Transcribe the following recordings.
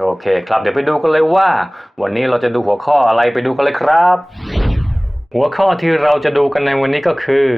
โอเคครับ เดี๋ยวไปดูกันเลยว่า วันนี้เราจะดูหัวข้ออะไรไปดูกันเลยครับ หัวข้อที่เราจะดูกันในวันนี้ก็คือ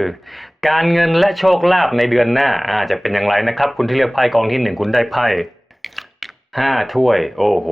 การเงินและโชคลาภในเดือนหน้าอาจะเป็นอย่างไรนะครับ คุณที่เลือกไพ่กองที่หนึ่งคุณได้ไพ่ห้าถ้วย โอ้โห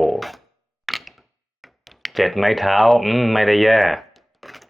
เจ็ดไม้เท้า อืมไม่ได้แย่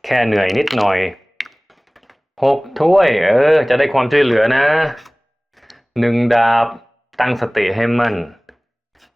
แค่เหนื่อยนิดหน่อยหกถ้วย เออ จะได้ความช่วยเหลือนะหนึ่งดาบตั้งสติให้มั่น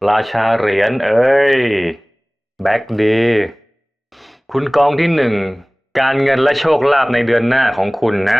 ราชาเหรียญเอ้ย แบ็กดี คุณกองที่หนึ่งการเงินและโชคลาภในเดือนหน้าของคุณนะ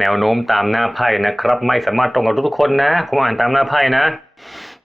แนวโน้มตามหน้าไพ่นะครับ ไม่สามารถตรงกับทุกคนนะผมอ่านตามหน้าไพ่นะ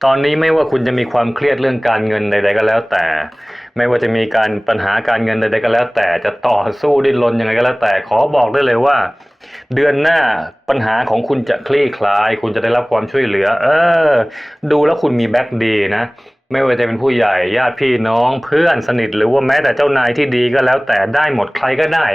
ตอนนี้ไม่ว่าคุณจะมีความเครียดเรื่องการเงินใดๆก็แล้วแต่ ไม่ว่าจะมีการปัญหาการเงินใดๆก็แล้ว แต่จะต่อสู้ดิ้นรนยังไงก็แล้ว แต่ขอบอกได้เลยว่า เดือนหน้าปัญหาของคุณจะคลี่คลาย คุณจะได้รับความช่วยเหลือ เออ ดูแล้วคุณมีแบ็คดีนะไม่ว่าจะเป็นผู้ใหญ่ญาติพี่น้องเพื่อนสนิทหรือว่าแม้แต่เจ้านายที่ดีก็แล้วแต่ได้หมดใครก็ได้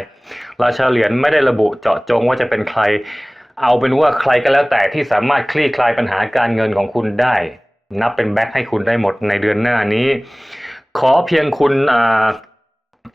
ราชาเหรียญไม่ได้ระบุเจาะจงว่าจะเป็นใคร เอาเป็นว่าใครก็แล้วแต่ที่สามารถคลี่คลายปัญหาการเงินของคุณได้ นับเป็นแบ็คให้คุณได้หมดในเดือนหน้านี้ ขอเพียงคุณ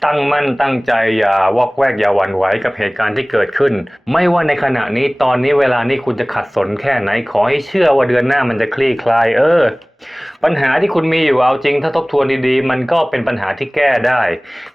ตั้งมั่นตั้งใจอย่าวอกแวกอย่าหวั่นไหวกับเหตุการณ์ที่เกิดขึ้น ไม่ว่าในขณะนี้ตอนนี้เวลานี้คุณจะขัดสนแค่ไหนขอให้เชื่อว่าเดือนหน้ามันจะคลี่คลาย เออ ปัญหาที่คุณมีอยู่เอาจริง ถ้าทบทวนดีๆ มันก็เป็นปัญหาที่แก้ได้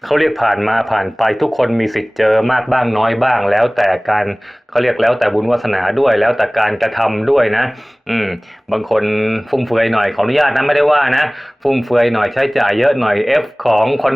เขาเรียกผ่านมาผ่านไปทุกคนมีสิทธิ์เจอมากบ้างน้อยบ้าง แล้วแต่การเขาเรียกแล้วแต่บุญวาสนาด้วย แล้วแต่การกระทำด้วยนะ อืม บางคนฟุ่มเฟือยหน่อยขออนุญาตนะไม่ได้ว่านะ ฟุ่มเฟือยหน่อยใช้จ่ายเยอะหน่อย F ของคน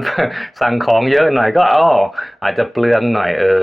สั่งของเยอะหน่อยก็อ้ออาจจะเปลืองหน่อยเออ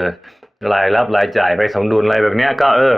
รายรับรายจ่ายไปสมดุลอะไรแบบเนี้ยก็เออ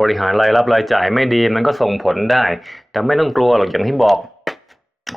บริหารรายรับรายจ่ายไม่ดีมันก็ส่งผลได้ แต่ไม่ต้องกลัวหรอกอย่างที่บอก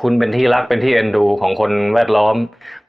คุณเป็นที่รักเป็นที่เอ็นดูของคนแวดล้อม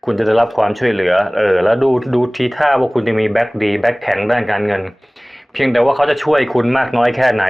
คุณจะได้รับความช่วยเหลือ เออ แล้วดูดูทีท่าว่าคุณจะมีแบ็กดีแบ็กแข็งด้านการเงิน เพียงแต่ว่าเขาจะช่วยคุณมากน้อยแค่ไหน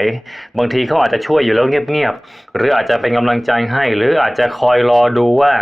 บางทีเขาอาจจะช่วยอยู่แล้วเงียบๆหรืออาจจะเป็นกำลังใจให้ หรืออาจจะคอยรอดูว่า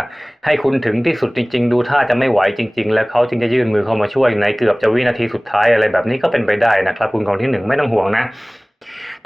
ให้คุณถึงที่สุดจริง ๆ ดูท่าจะไม่ไหวจริง ๆ แล้วเขาจึงจะยื่นมือเข้ามาช่วยในเกือบจะวินาทีสุดท้ายอะไรแบบนี้ก็เป็นไปได้นะครับ คุณของที่หนึ่งไม่ต้องห่วงนะ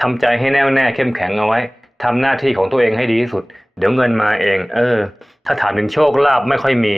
ทำใจให้แน่วแน่เข้มแข็งเอาไว้ทำหน้าที่ของตัวเองให้ดีที่สุด เดี๋ยวเงินมาเอง เออ ถ้าถามถึงโชคลาภไม่ค่อยมี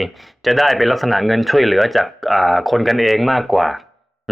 จะได้เป็นลักษณะเงินช่วยเหลือจากอ่าคนกันเองมากกว่า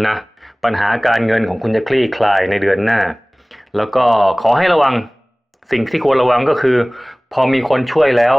นะ ปัญหาการเงินของคุณจะคลี่คลายในเดือนหน้า แล้วก็ขอให้ระวังสิ่งที่ควรระวังก็คือ พอมีคนช่วยแล้ว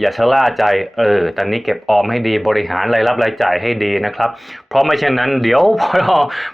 อย่าชะล่าใจ เออ ตอนนี้เก็บออมให้ดี บริหารรายรับรายจ่ายให้ดีนะครับ เพราะไม่เช่นนั้น เดี๋ยวพอ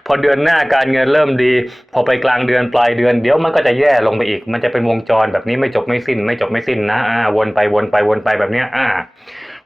พอเดือนหน้าการเงินเริ่มดี พอไปกลางเดือนปลายเดือน เดี๋ยวมันก็จะแย่ลงไปอีก มันจะเป็นวงจรแบบนี้ไม่จบไม่สิ้น ไม่จบไม่สิ้นนะอ่าวนไปวนไปวนไปแบบเนี้ยอ่า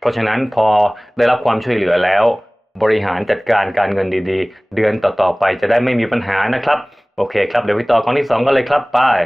เพราะฉะนั้นพอได้รับความช่วยเหลือแล้ว บริหารจัดการการเงินดี ๆ เดือนต่อๆไปจะได้ไม่มีปัญหานะครับ โอเคครับ เดี๋ยวไปต่อกองที่ 2กันเลยครับไป้าย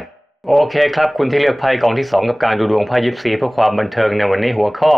โอเคครับคุณที่เลือกไพ่กองที่ 2 กับการดูดวงไพ่ยิปซีเพื่อความบันเทิงในวันนี้หัวข้อ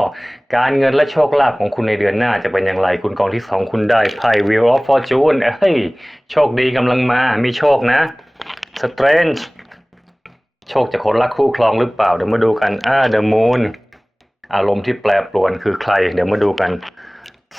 การเงินและโชคลาภของคุณในเดือนหน้าจะเป็นอย่างไรคุณกองที่ 2 คุณได้ไพ่ Wheel of Fortune เอ้ยโชคดีกำลังมามีโชคนะ Strange โชคจากคนรักคู่ครองหรือเปล่า เดี๋ยวมาดูกันอ่า The Moon อารมณ์ที่แปรปรวนคือใคร เดี๋ยวมาดูกัน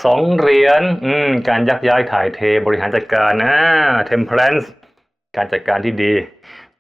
สองเหรียญอืมการยักย้ายถ่ายเทบริหารจัดการอ่า temperance การจัดการที่ดี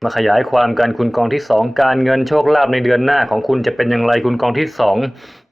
มาขยายความกันคุณกองที่สองการเงินโชคลาภในเดือนหน้าของคุณจะเป็นอย่างไรคุณกองที่สอง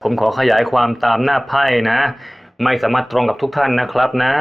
ผมขอขยายความตามหน้าไพ่นะ ไม่สามารถตรงกับทุกท่านนะครับนะ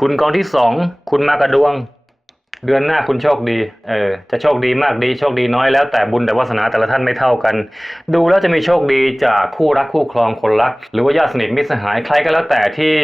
คุณกองที่สองคุณมากระดวง เดือนหน้าคุณโชคดีเออจะโชคดีมากดีโชคดีน้อยแล้วแต่บุญแต่วาสนาแต่ละท่านไม่เท่ากัน ดูแล้วจะมีโชคดีจากคู่รักคู่ครองคนรัก หรือว่าญาติสนิทมิตรสหายใครก็แล้วแต่ที่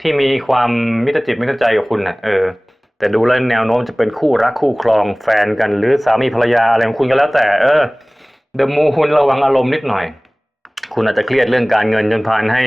ที่มีความมิตรจิตมิตรใจกับคุณน่ะเออ แต่ดูแล้วแนวโน้มจะเป็นคู่รักคู่ครองแฟนกันหรือสามีภรรยาอะไรของคุณก็แล้วแต่เออเดมูฮุนระวังอารมณ์นิดหน่อย คุณอาจจะเครียดเรื่องการเงินจนพานให้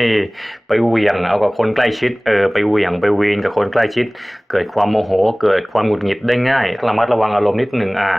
ไปเหวี่ยงเอากับคนใกล้ชิดเออไปเหวี่ยงไปวีนกับคนใกล้ชิด เกิดความโมโห เกิดความหงุดหงิดได้ง่าย ระมัดระวังอารมณ์นิดหนึ่งอะ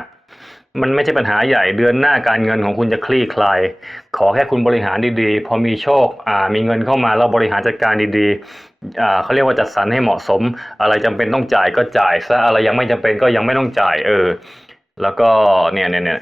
มันไม่ใช่ปัญหาใหญ่เดือนหน้าการเงินของคุณจะคลี่คลาย ขอแค่คุณบริหารดีๆ พอมีโชคอ่ามีเงินเข้ามาแล้วบริหารจัดการดีๆอ่าเขาเรียกว่าจัดสรรให้เหมาะสม อะไรจำเป็นต้องจ่ายก็จ่ายซะอะไรยังไม่จำเป็นก็ยังไม่ต้องจ่ายเออ แล้วก็เนี่ยเนี่ยเนี่ย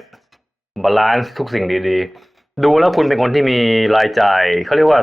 บาลานซ์ทุกสิ่งดีๆ ดูแล้วคุณเป็นคนที่มีรายจ่ายเขาเรียกว่า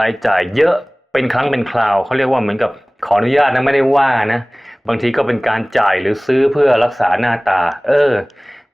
รายจ่ายเยอะเป็นครั้งเป็นคราวเขาเรียกว่าเหมือนกับขออนุญาตนะไม่ได้ว่านะ บางทีก็เป็นการจ่ายหรือซื้อเพื่อรักษาหน้าตา เออ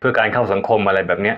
พื่อการเข้าสังคมอะไรแบบเนี้ย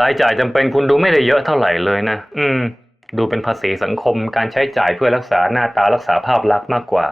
รายจ่ายจำเป็นคุณดูไม่ได้เยอะเท่าไหร่เลยนะ อืม ดูเป็นภาษีสังคม การใช้จ่ายเพื่อรักษาหน้าตารักษาภาพลักษณ์มากกว่า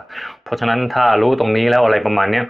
เพราะฉะนั้นถ้ารู้ตรงนี้แล้วอะไรประมาณเนี้ย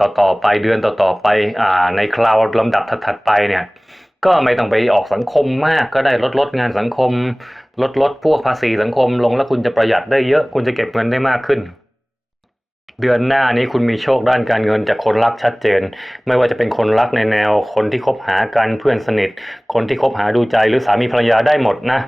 ต่อต่อไปเดือนต่อต่อไป อ่า ในคราวลำดับถัดๆไปเนี่ย ก็ไม่ต้องไปออกสังคมมากก็ได้ลดลดงานสังคม ลดลดพวกภาษีสังคมลงแล้วคุณจะประหยัดได้เยอะ คุณจะเก็บเงินได้มากขึ้น เดือนหน้านี้คุณมีโชคด้านการเงินจากคนรักชัดเจน ไม่ว่าจะเป็นคนรักในแนว คนที่คบหากันเพื่อนสนิท คนที่คบหาดูใจหรือสามีภรรยาได้หมดนะ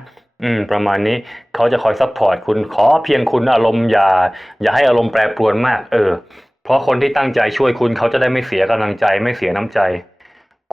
อืมประมาณนี้เขาจะคอยซัพพอร์ตคุณขอเพียงคุณอารมณ์อย่า อย่าให้อารมณ์แปรปรวนมาก เออ เพราะคนที่ตั้งใจช่วยคุณเขาจะได้ไม่เสียกำลังใจไม่เสียน้ำใจ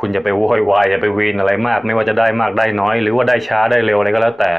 คุณอย่าไปโวยวายอย่าไปวีนอะไรมาก ไม่ว่าจะได้มากได้น้อย หรือว่าได้ช้าได้เร็วอะไรก็แล้วแต่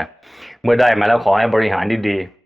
เมื่อได้มาแล้วขอให้บริหารดีๆ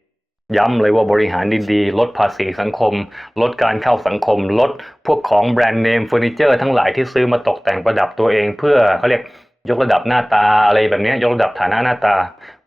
ย้ำเลยว่าบริหารดีๆ ลดภาษีสังคม ลดการเข้าสังคม ลดพวกของแบรนด์เนมเฟอร์นิเจอร์ทั้งหลายที่ซื้อมาตกแต่งประดับตัวเอง เพื่อเขาเรียกยกระดับหน้าตาอะไรแบบนี้ยกระดับฐานะหน้าตา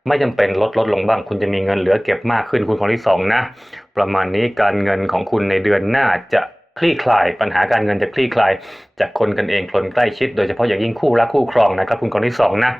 ไม่จำเป็นลดลดลงบ้าง คุณจะมีเงินเหลือเก็บมากขึ้นคุณคนที่สองนะ ประมาณนี้การเงินของคุณในเดือนหน้าจะคลี่คลาย ปัญหาการเงินจะคลี่คลาย จากคนกันเองคนใกล้ชิด โดยเฉพาะอย่างยิ่งคู่รักคู่ครองนะครับ คุณคนที่สองนะ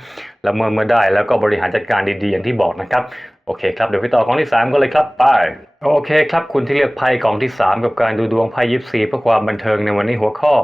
แล้วเมื่อเมื่อได้แล้วก็บริหารจัดการดีๆอย่างที่บอกนะครับ โอเคครับเดี๋ยวไปต่อกองที่ 3ก็เลยครับไปโอเคครับคุณที่เลือกไพ่กองที่ 3 กับการดูดวงไพ่ยิปซีเพื่อความบันเทิงในวันนี้หัวข้อ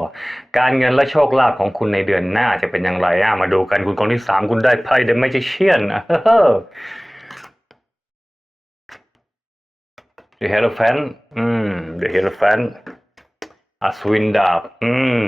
การเงินและโชคลาภของคุณในเดือนหน้าจะเป็นอย่างไรอะมาดูกันคุณกองที่ 3 คุณได้ไพ่เดอะแมจิเชียน The Hierophant อืม The Hierophant อัศวินดาบอืม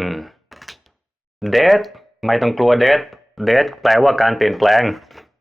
เดทไม่ต้องกลัวเดทเดทแปลว่าการเปลี่ยนแปลง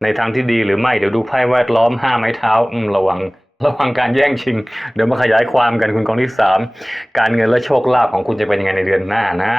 ในทางที่ดีหรือไม่เดี๋ยวดูไพ่แวดล้อมห้าไม้เท้าอืมระวัง ระวังการแย่งชิง เดี๋ยวมาขยายความกันคุณกองที่สามการเงินและโชคลาภของคุณจะเป็นยังไงในเดือนหน้านะ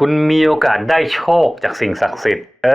คุณมีโอกาสได้โชคจากสิ่งศักดิ์สิทธิ์เอ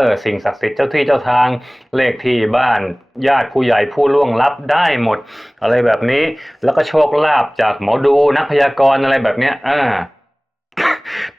อ สิ่งศักดิ์สิทธิ์เจ้าที่เจ้าทางเลขที่บ้าน ญาติผู้ใหญ่ผู้ล่วงลับได้หมด อะไรแบบนี้ แล้วก็โชคลาภจากหมอดูนักพยากรณ์อะไรแบบเนี้ยอ่า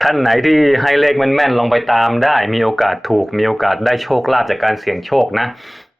ท่านไหนที่ให้เลขแม่นๆลองไปตามได้ มีโอกาสถูกมีโอกาสได้โชคลาภจากการเสี่ยงโชคนะ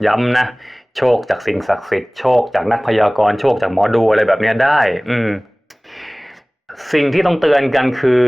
ย้ำนะโชคจากสิ่งศักดิ์สิทธิ์โชคจากนักพยากรณ์โชคจากหมอดูอะไรแบบเนี้ยได้ อืม สิ่งที่ต้องเตือนกันคือ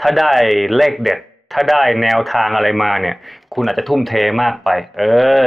ถ้าได้เลขเด็ด ถ้าได้แนวทางอะไรมาเนี่ย คุณอาจจะทุ่มเทมากไป เออ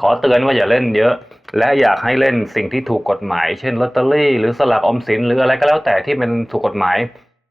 ขอเตือนว่าอย่าเล่นเยอะ และอยากให้เล่นสิ่งที่ถูกกฎหมาย เช่นลอตเตอรี่หรือสลากออมสินหรืออะไรก็แล้วแต่ที่เป็นถูกกฎหมาย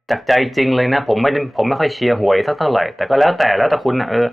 จากใจจริงเลยนะ ผมไม่ผมไม่ค่อยเชียร์หวยสักเท่าไหร่ แต่ก็แล้วแต่แล้วแต่คุณนะเออ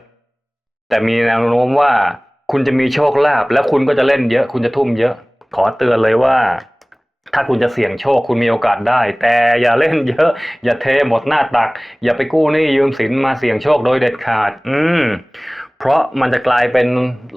แต่มีแนวโน้มว่าคุณจะมีโชคลาภแล้วคุณก็จะเล่นเยอะ คุณจะทุ่มเยอะ ขอเตือนเลยว่า ถ้าคุณจะเสี่ยงโชคคุณมีโอกาสได้ แต่อย่าเล่นเยอะ อย่าเทหมดหน้าตัก อย่าไปกู้หนี้ยืมสินมาเสี่ยงโชคโดยเด็ดขาด อืมเพราะมันจะกลายเป็น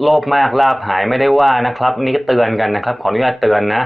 โลภมากลาภหายไม่ได้ว่านะครับ นี่ก็เตือนกันนะครับ ขออนุญาตเตือนนะ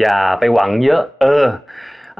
อย่าไปหวังเยอะ เออ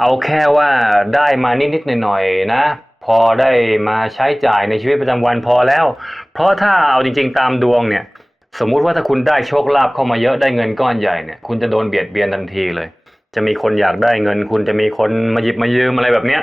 เอาแค่ว่าได้มานิดๆหน่อยๆนะ พอได้มาใช้จ่ายในชีวิตประจำวันพอแล้ว เพราะถ้าเอาจริง ๆ ตามดวงเนี่ย สมมุติว่าถ้าคุณได้โชคลาภเข้ามาเยอะได้เงินก้อนใหญ่เนี่ยคุณจะโดนเบียดเบียนทันทีเลย จะมีคนอยากได้เงิน คุณจะมีคนมาหยิบมายืมอะไรแบบเนี้ย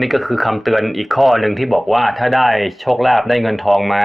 นี่ก็คือคำเตือนอีกข้อหนึ่งที่บอกว่าถ้าได้โชคลาภได้เงินทองมา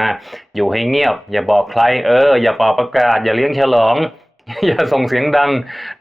อยู่ให้เงียบ อย่าบอกใครเออ อย่าเป่าประกาศ อย่าเลี้ยงฉลอง อย่าส่งเสียงดัง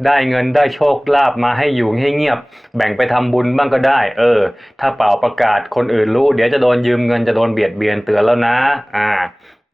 ได้เงินได้โชคลาภมาให้อยู่ให้เงียบ แบ่งไปทำบุญบ้างก็ได้ เออ ถ้าเป่าประกาศคนอื่นรู้ เดี๋ยวจะโดนยืมเงินจะโดนเบียดเบียนเตือนแล้วนะ อ่า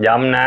ย้ำนะ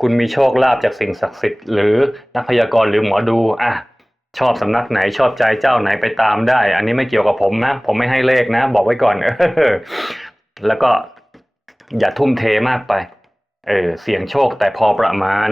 คุณมีโชคลาภจากสิ่งศักดิ์สิทธิ์หรือนักพยากรณ์หรือหมอดูอะชอบสำนักไหนชอบใจเจ้าไหนไปตามได้ อันนี้ไม่เกี่ยวกับผมนะ ผมไม่ให้เลขนะ บอกไว้ก่อนออแล้วก็อย่าทุ่มเทมากไป เออ เสี่ยงโชคแต่พอประมาณ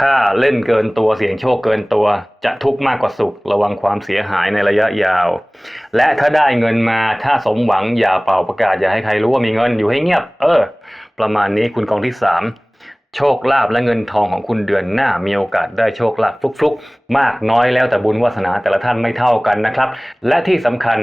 ถ้าเล่นเกินตัวเสี่ยงโชคเกินตัว จะทุกข์มากกว่าสุข ระวังความเสียหายในระยะยาว และถ้าได้เงินมาถ้าสมหวังอย่าเป่าประกาศอย่าให้ใครรู้ว่ามีเงินอยู่ให้เงียบ เออ ประมาณนี้คุณกองที่สามโชคลาภและเงินทองของคุณเดือนหน้ามีโอกาสได้โชคลาภฟลุกๆ มากน้อยแล้วแต่บุญวาสนาแต่ละท่านไม่เท่ากันนะครับ และที่สำคัญ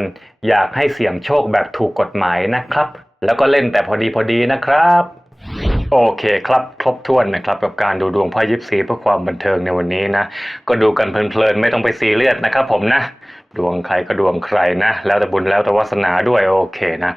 อยากให้เสี่ยงโชคแบบถูกกฎหมายนะครับ แล้วก็เล่นแต่พอดีพอดีนะครับ โอเคครับครบถ้วนนะครับกับการดูดวงไพ่ยิปซีเพื่อความบันเทิงในวันนี้นะก็ดูกันเพลินๆไม่ต้องไปซีเรียสนะครับผมนะดวงใครก็ดวงใครนะ แล้วแต่บุญแล้วแต่วาสนาด้วยโอเคนะ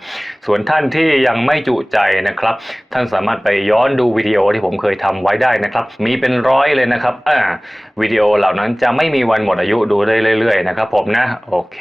ส่วนท่านที่ยังไม่จุใจนะครับ ท่านสามารถไปย้อนดูวิดีโอที่ผมเคยทำไว้ได้นะครับ มีเป็นร้อยเลยนะครับอ่าวิดีโอเหล่านั้นจะไม่มีวันหมดอายุดูได้เรื่อยๆนะครับผมนะโอเค